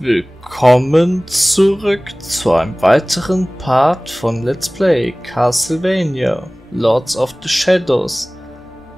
Willkommen zurück zu einem weiteren Part von Let's Play Castlevania Lords of the Shadows.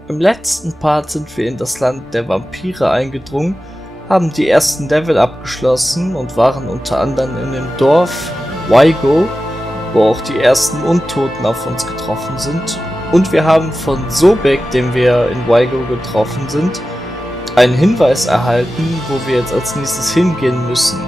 Im letzten Part sind wir in das Land der Vampire eingedrungen, haben die ersten Level abgeschlossen und waren unter anderem in dem Dorf Waigo, wo auch die ersten Untoten auf uns getroffen sind. Und wir haben von Sobek, den wir in Waigo getroffen sind, einen Hinweis erhalten, wo wir jetzt als nächstes hingehen müssen.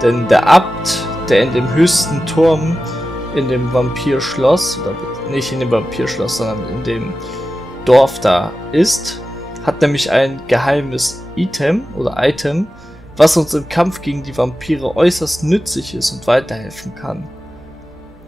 Denn der Abt, der in dem höchsten Turm in dem Vampirschloss, oder nicht in dem Vampirschloss, sondern in dem Dorf da ist, hat nämlich ein geheimes Item oder Item, was uns im Kampf gegen die Vampire äußerst nützlich ist und weiterhelfen kann.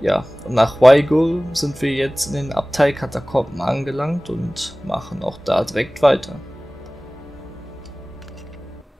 Ja, nach Waigo sind wir jetzt in den Abteikatakomben angelangt und machen auch da direkt weiter.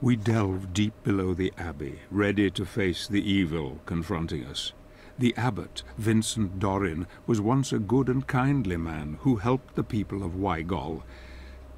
We delve deep below the abbey, ready to face the evil confronting us. The abbot, Vincent Dorin, was once a good and kindly man who helped the people of Wygol.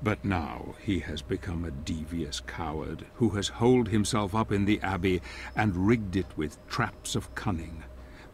But now he has become a devious coward who has holed himself up in the abbey and rigged it with traps of cunning.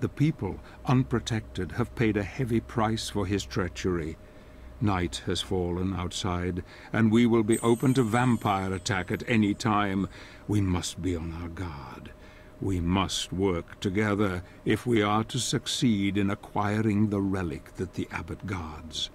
The people, unprotected, have paid a heavy price for his treachery. Night has fallen outside, and we will be open to vampire attack at any time. We must be on our guard. We must work together if we are to succeed in acquiring the relic that the abbot guards.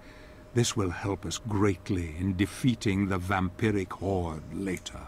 This will help us greatly in defeating the vampiric horde later.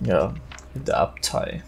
Ja, in der Abtei.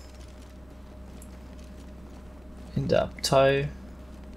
In der Abtei,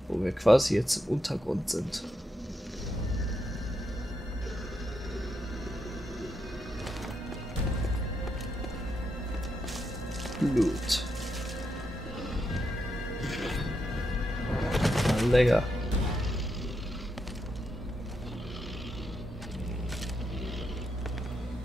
wo wir quasi jetzt im Untergrund sind. Blut. lecker.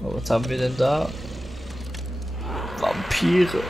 Oh, was haben wir denn da? Vampire.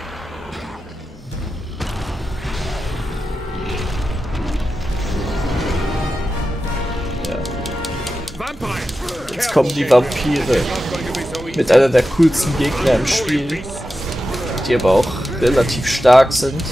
Jetzt kommen die Vampire. Mit einer der coolsten Gegner im Spiel die aber auch relativ stark sind.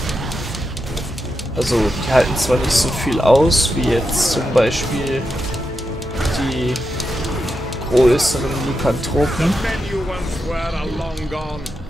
Also die halten zwar nicht so viel aus, wie jetzt zum Beispiel die größeren Lykanthropen,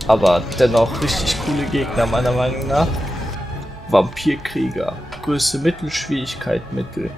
aber dennoch richtig coole Gegner meiner Meinung nach. Vampirkrieger, Größe Mittel, Schwierigkeit Mittel.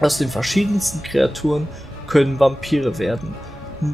Aus den verschiedensten Kreaturen können Vampire werden.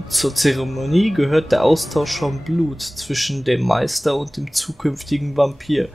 Zur Zeremonie gehört der Austausch von Blut zwischen dem Meister und dem zukünftigen Vampir,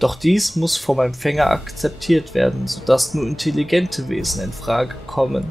doch dies muss vom Empfänger akzeptiert werden, sodass nur intelligente Wesen in Frage kommen.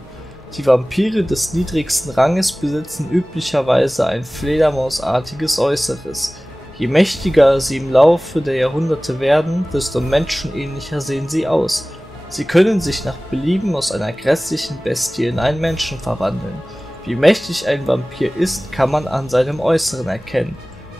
Die Vampire des niedrigsten Ranges besitzen üblicherweise ein fledermausartiges Äußeres. Je mächtiger sie im Laufe der Jahrhunderte werden, desto menschenähnlicher sehen sie aus. Sie können sich nach Belieben aus einer grässlichen Bestie in einen Menschen verwandeln wie mächtig ein Vampir ist, kann man an seinem Äußeren erkennen.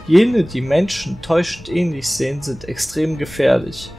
Jene, die Menschen täuschend ähnlich sehen, sind extrem gefährlich.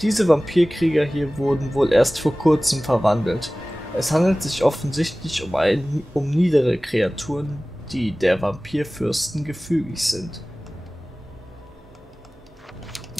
Diese Vampirkrieger hier wurden wohl erst vor kurzem verwandelt. Es handelt sich offensichtlich um, ein, um niedere Kreaturen, die der Vampirfürsten gefügig sind.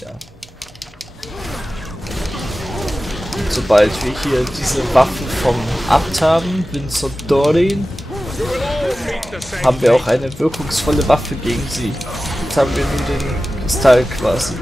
Ja. Und sobald wir hier diese Waffen vom Abt haben, Vincent Dorin, haben wir auch eine wirkungsvolle Waffe gegen sie. Jetzt haben wir nur den Kristall quasi.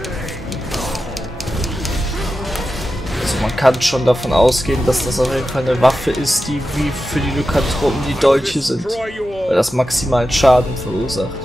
Also man kann schon davon ausgehen, dass das auf jeden Fall eine Waffe ist, die wie für die Lykanthropen die Dolche sind. Weil das maximalen Schaden verursacht.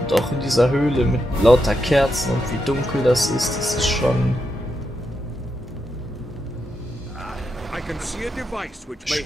Und auch in dieser Höhle mit lauter Kerzen und wie dunkel das ist, das ist schon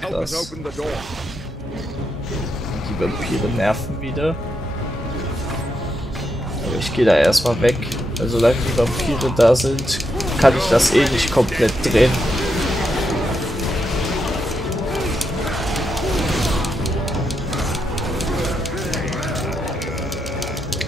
Krass. Die Vampire nerven wieder. Aber ich gehe da erstmal weg. Weil solange die Vampire da sind, kann ich das eh nicht komplett drehen.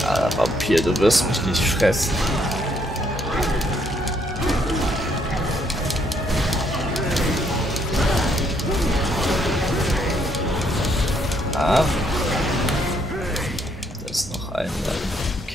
Ah, Vampir, du wirst mich nicht fressen.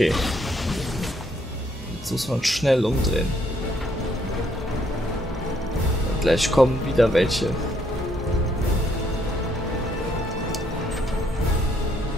Okay. Jetzt muss man schnell umdrehen. Und gleich kommen wieder welche.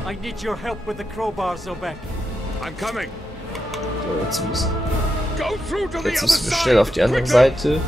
I need your help with the crowbar, Zobek. I'm coming. So, jetzt müssen, jetzt other müssen wir schnell auf die andere. Seite.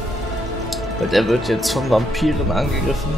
Weil der wird jetzt von Vampiren angegriffen.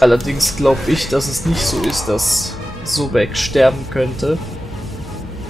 Allerdings glaube ich, dass es nicht so ist, dass Sobek sterben könnte.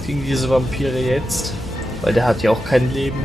Gegen diese Vampire jetzt. Weil der hat ja auch kein Leben.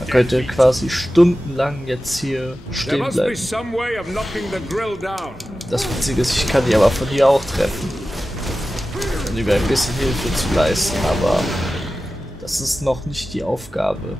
Er könnte quasi stundenlang jetzt hier stehen bleiben. Das Witzige ist, ich kann die aber von hier auch treffen. Um über ein bisschen Hilfe zu leisten, aber das ist noch nicht die Aufgabe.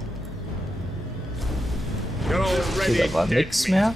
Okay, da war nichts mehr.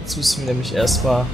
Jetzt müssen wir nämlich erstmal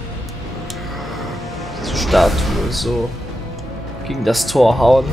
zur Statue so gegen das Tor hauen.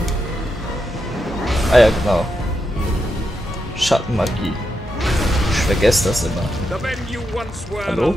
Ah ja, genau. Schattenmagie. Ich vergesse das immer. Hallo?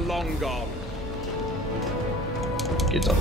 Geht doch.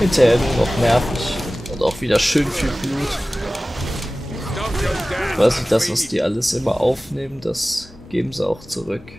Hinterher nur noch nervig. Und auch wieder schön viel Blut. Ich weiß nicht, das, was die alles immer aufnehmen, das geben sie auch zurück.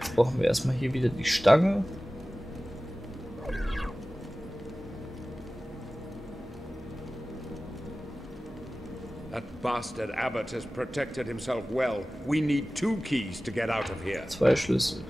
Jetzt brauchen wir erstmal hier wieder die Stange. That bastard Abbott has protected himself well. We need two keys to get out of here. Zwei Schlüssel.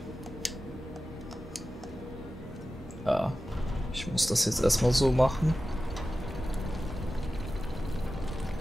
Ja, ich muss das jetzt erstmal so machen.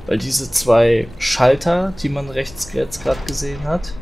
Weil diese zwei Schalter, die man rechts jetzt gerade gesehen hat.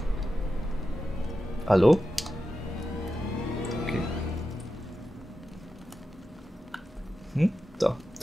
Hallo?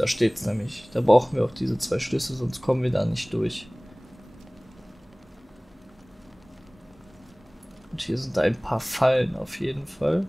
Da, steht's nämlich. Da brauchen wir auch diese zwei Schlüssel, sonst kommen wir da nicht durch. Und hier sind ein paar Fallen auf jeden Fall.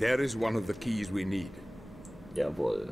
There is one of the keys we need. Jawohl.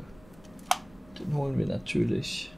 Den holen wir natürlich.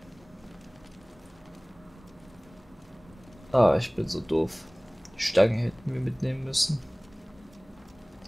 Ah, ich bin so doof. Die Stange hätten wir mitnehmen müssen.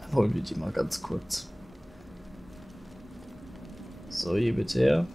Dann holen wir die mal ganz kurz. So, hier bitte her.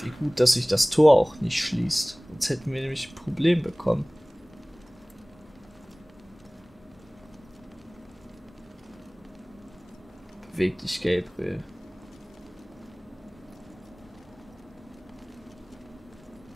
Wie gut, dass sich das Tor auch nicht schließt. Sonst hätten wir nämlich ein Problem bekommen. Beweg dich, Gabriel.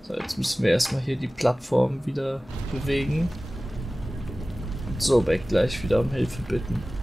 So, jetzt müssen wir erstmal hier die Plattform wieder bewegen. Und so gleich wieder um Hilfe bitten.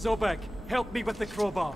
Zobek, help me with the crowbar.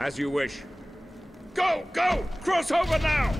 As you wish. Go, go! Cross over now!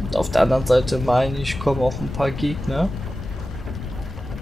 Und auf der anderen Seite meine ich, kommen auch ein paar Gegner.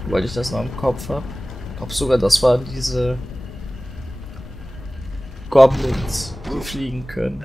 Weil ich das noch im Kopf habe. Ich glaube sogar, das waren diese Goblins, die fliegen können.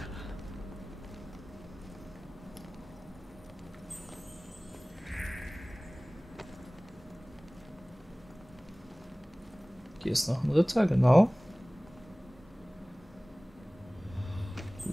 Hier ist noch ein Ritter, genau.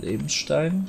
Lebensstein.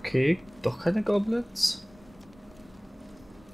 Okay, doch keine Goblins.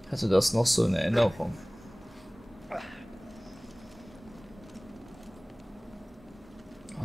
Hatte das noch so in Erinnerung. Oh,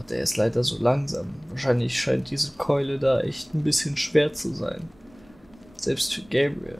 der ist leider so langsam. Wahrscheinlich scheint diese Keule da echt ein bisschen schwer zu sein. Selbst für Gabriel.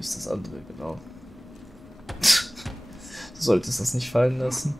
Ist das andere, genau. du solltest das nicht fallen lassen.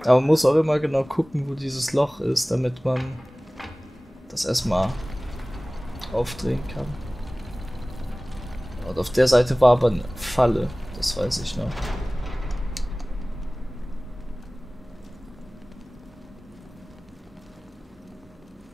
Aber man muss auch immer genau gucken, wo dieses Loch ist, damit man das erstmal aufdrehen kann. Und auf der Seite war aber eine Falle, das weiß ich noch.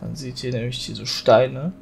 Man sieht hier nämlich diese Steine.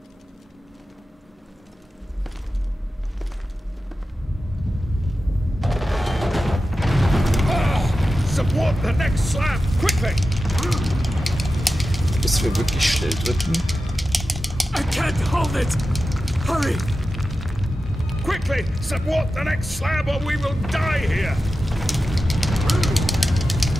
Support the next slab or we will die here!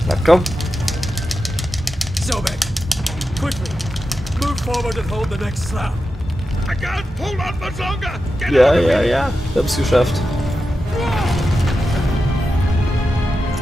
Na komm. Sobek, quickly, move forward and hold the next slab. I can't hold on much longer! Get Ja, ja, ja. Ich hab's geschafft.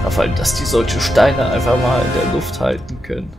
Ja, vor allem, dass die solche Steine einfach mal in der Luft halten können.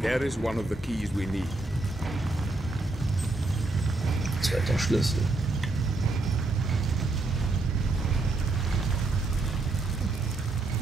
There is one of the keys we need. Zweiter Schlüssel.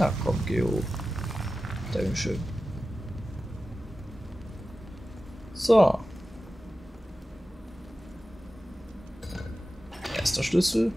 Na komm, geh hoch. Dankeschön. So. Erster Schlüssel,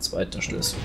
zweiter Schlüssel.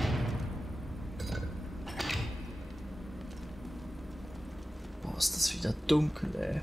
Boah, ist das wieder dunkel, ey.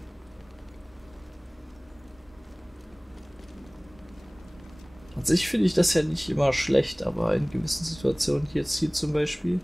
An sich finde ich das ja nicht immer schlecht, aber in gewissen Situationen, jetzt hier zum Beispiel.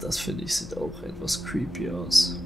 Das finde ich sieht auch etwas creepy aus.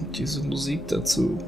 Und diese Musik dazu.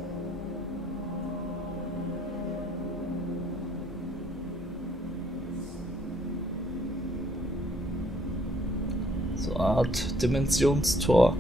So Art Dimensionstor.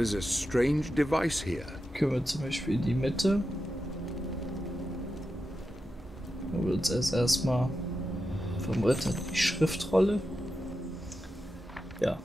There is a strange device here. können wir zum Beispiel in die Mitte. Holen wir uns erst erstmal vom Ritter die Schriftrolle. Ja,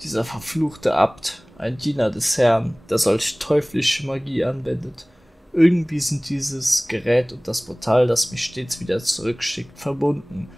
dieser verfluchte Abt, ein Diener des Herrn, der solch teuflische Magie anwendet. Irgendwie sind dieses Gerät und das Portal, das mich stets wieder zurückschickt, verbunden.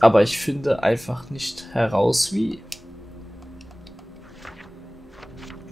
Aber ich finde einfach nicht heraus, wie.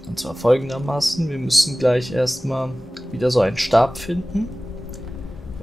Und zwar folgendermaßen, wir müssen gleich erstmal wieder so einen Stab finden.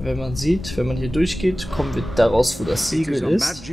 Wenn man sieht, wenn man hier durchgeht, kommen wir daraus, wo das Siegel ist.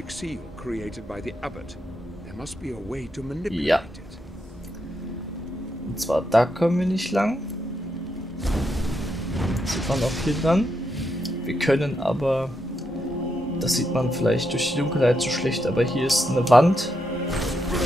Ja. Und zwar da kommen wir nicht lang. Sieht man auch hier dran. Wir können aber, das sieht man vielleicht durch die Dunkelheit so schlecht, aber hier ist eine Wand,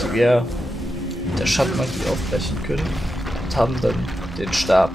die wir mit der Schattenmagie aufbrechen können und haben dann den Stab.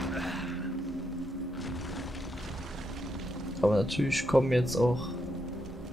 Aber natürlich kommen jetzt auch,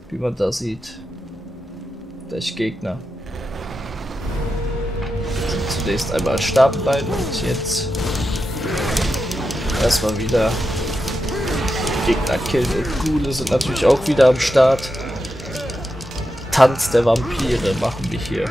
wie man da sieht, gleich Gegner. Also zunächst einmal Stab rein und jetzt erstmal wieder Gegner killen und Ghule sind natürlich auch wieder am Start. Tanz der Vampire machen wir hier.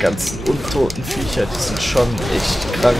Ganzen untoten Viecher, die sind schon echt krank.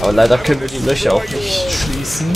Aber leider können wir die Löcher auch nicht schließen,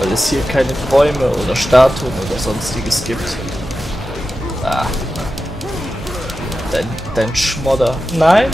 weil es hier keine Bäume oder Statuen oder sonstiges gibt. Ah. Dein, dein Schmodder. Nein!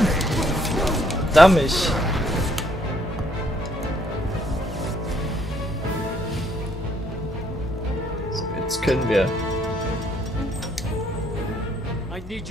Dammig. So, jetzt können wir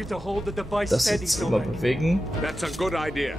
das jetzt immer bewegen. That's a good idea.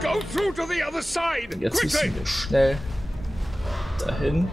Go through to the other side! Jetzt müssen wir schnell dahin.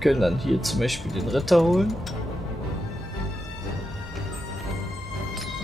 Können dann hier zum Beispiel den Ritter holen.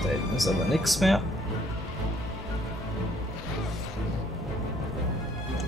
Da hinten ist aber nichts mehr.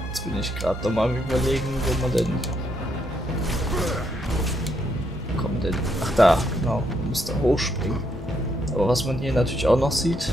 Jetzt bin ich gerade noch mal am überlegen, wo man denn... Wo kommt denn... Ach da, genau. Muss da hochspringen. Aber was man hier natürlich auch noch sieht,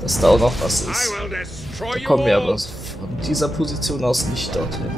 dass da auch noch was ist. Da kommen wir aber von dieser Position aus nicht dorthin.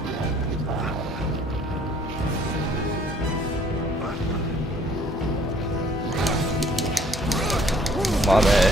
Mann ey.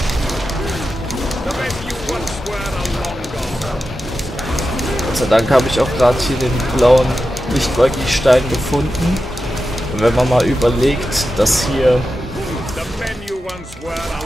Gott sei Dank habe ich auch gerade hier den blauen Lichtmagiestein gefunden. Und wenn man mal überlegt, dass hier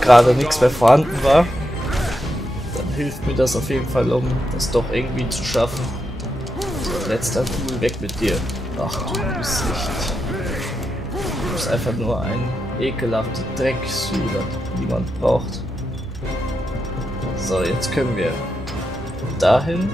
gerade nichts mehr vorhanden war, dann hilft mir das auf jeden Fall, um das doch irgendwie zu schaffen. So, letzter Ghoul, weg mit dir. Ach du Gesicht. Du bist einfach nur ein ekelhafter Drecksuder, niemand braucht. So, jetzt können wir dahin.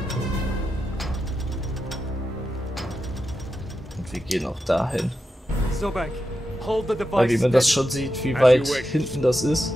Und wir gehen auch dahin. Hold the Weil wie man das schon sieht, wie weit hinten das ist.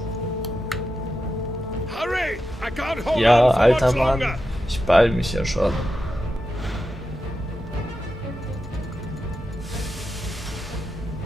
Ja, alter Mann. Ich beeil mich ja schon.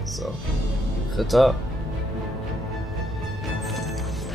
So. Ritter.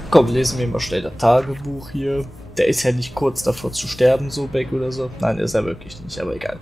Komm, lesen wir mal schnell das Tagebuch hier. Der ist ja nicht kurz davor zu sterben, so Beck oder so. Nein, ist er wirklich nicht, aber egal.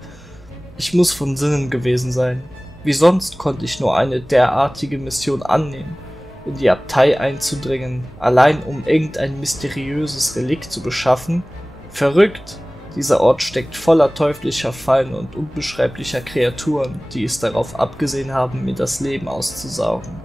Ich muss von Sinnen gewesen sein. Wie sonst konnte ich nur eine derartige Mission annehmen, in die Abtei einzudringen, allein um irgendein mysteriöses Relikt zu beschaffen? Verrückt! Dieser Ort steckt voller teuflischer Fallen und unbeschreiblicher Kreaturen, die es darauf abgesehen haben, mir das Leben auszusaugen.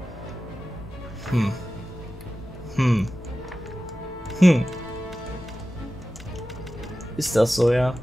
Hm. Hm. Hm. Ist das so, ja?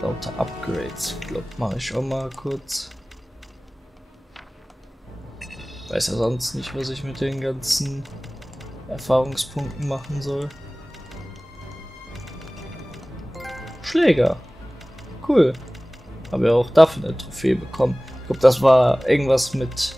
Lauter Upgrades. Ich glaub, mache ich auch mal kurz. Weiß ja sonst nicht, was ich mit den ganzen Erfahrungspunkten machen soll. Schläger. Cool. Habe ja auch dafür eine Trophäe bekommen. Ich glaube, das war irgendwas mit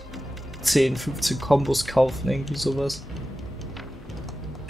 10, 15 Kombos kaufen, irgendwie sowas.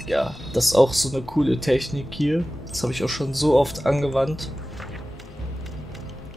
Ja, das ist auch so eine coole Technik hier. Das habe ich auch schon so oft angewandt.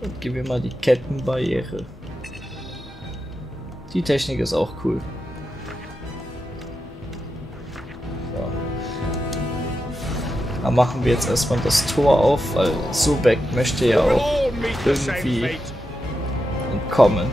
Und gib mir mal die Kettenbarriere. Die Technik ist auch cool. So. Dann machen wir jetzt erstmal das Tor auf, weil Sobek möchte ja auch irgendwie entkommen.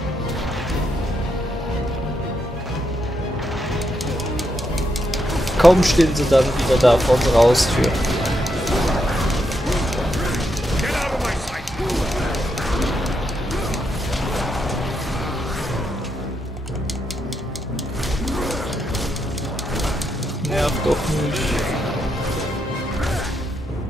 Kaum stehen sie dann wieder da vor unserer Haustür.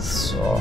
So.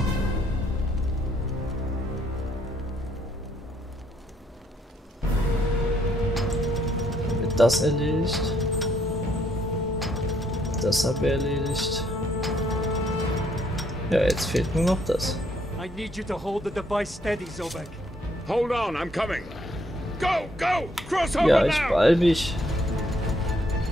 Wird das erledigt? Das haben wir erledigt. Ja, jetzt fehlt nur noch das. I need you to hold the device steady, Zobek. Hold on, I'm coming. Ja, ich beeil mich.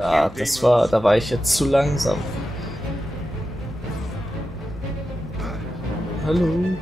Ah, das war, da war ich jetzt zu langsam. Hallo.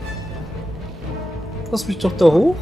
Lass mich doch da hoch.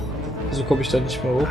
Wieso komme ich da nicht mehr hoch?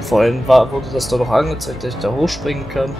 Vorhin war, wurde das doch noch angezeigt, dass ich da hochspringen kann.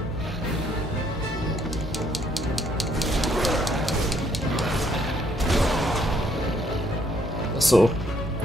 Achso,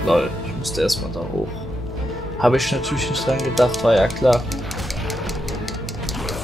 lol, ich musste erstmal da hoch. Habe ich natürlich nicht dran gedacht, war ja klar.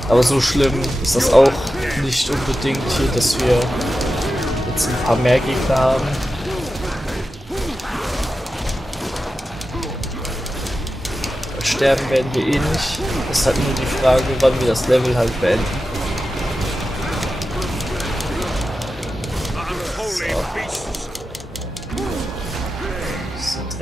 Aber so schlimm ist das auch nicht unbedingt hier, dass wir jetzt ein paar mehr Gegner haben. Sterben werden wir eh nicht. Es ist halt nur die Frage, wann wir das Level halt beenden.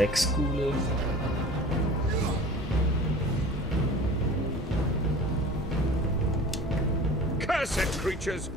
Diese Dreckskuhle. Cursed creatures!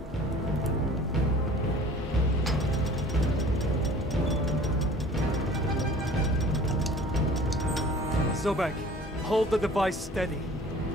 Zobek, hold the device steady.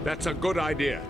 That's a good idea.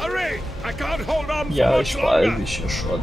Hurry! I can't hold on for Ja, much ich beeil longer. mich ja schon.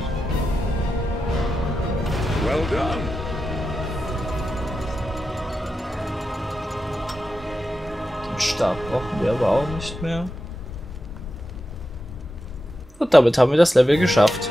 Well done. Den Stab brauchen wir aber auch nicht mehr. Und damit haben wir das Level geschafft.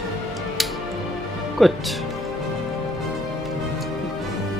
Gut.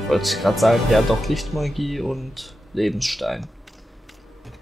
Wollte ich gerade sagen, ja doch Lichtmagie und Lebensstein.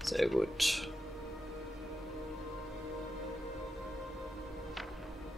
Sehr gut.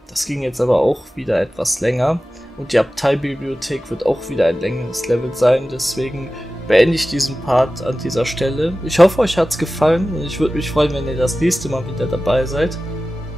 Das ging jetzt aber auch wieder etwas länger. Und die Abteibibliothek wird auch wieder ein längeres Level sein. Deswegen beende ich diesen Part an dieser Stelle. Ich hoffe, euch hat es gefallen und ich würde mich freuen, wenn ihr das nächste Mal wieder dabei seid.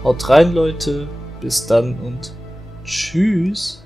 Haut rein, Leute. Bis dann und tschüss.